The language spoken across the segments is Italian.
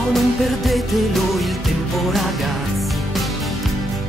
No, non perdetelo il tempo ragazzi,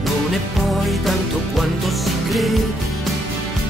non è poi tanto quanto si crede,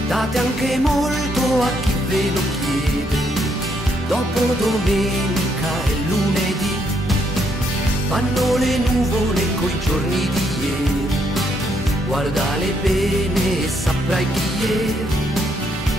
date anche molto a chi ve lo chiede, dopo domenica e lunedì, vanno le nuvole coi giorni di ieri, guardale bene e saprai chi è.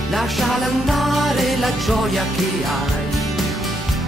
Lasciala andare la gioia che hai,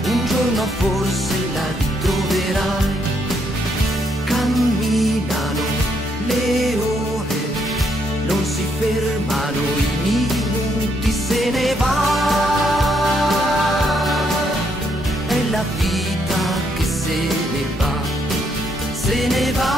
un giorno forse se ne va.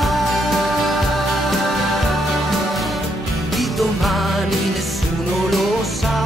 Di domani nessuno lo sa.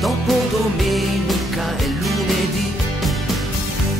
Dopo domenica e lunedì.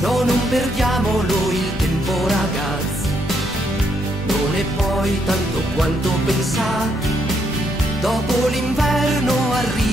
No, non perdiamolo il tempo ragazzi. Non è poi tanto quanto pensate. Dopo l'inverno arriva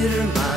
non si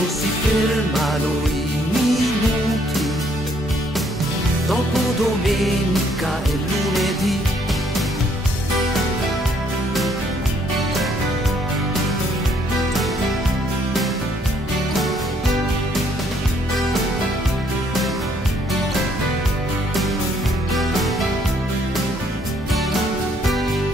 non si fermano i minuti. Dopo domenica e lunedì.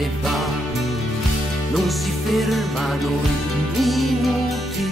Ne va, non si fermano i minuti,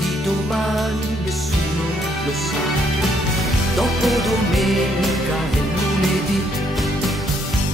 di domani nessuno lo sa. Dopo domenica e lunedì,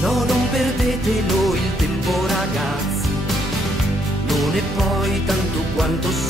no, non perdetelo il tempo ragazzi, non è poi tanto quanto si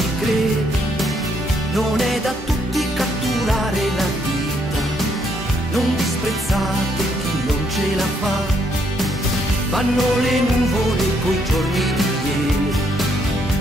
Vanno le nuvole coi giorni di ieri,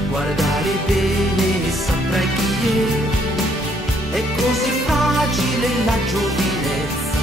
guardare bene e saprai chi è. È così fragile la giovinezza,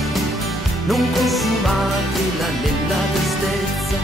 non consumatela nella tristezza.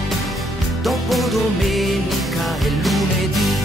Dopo domenica e lunedì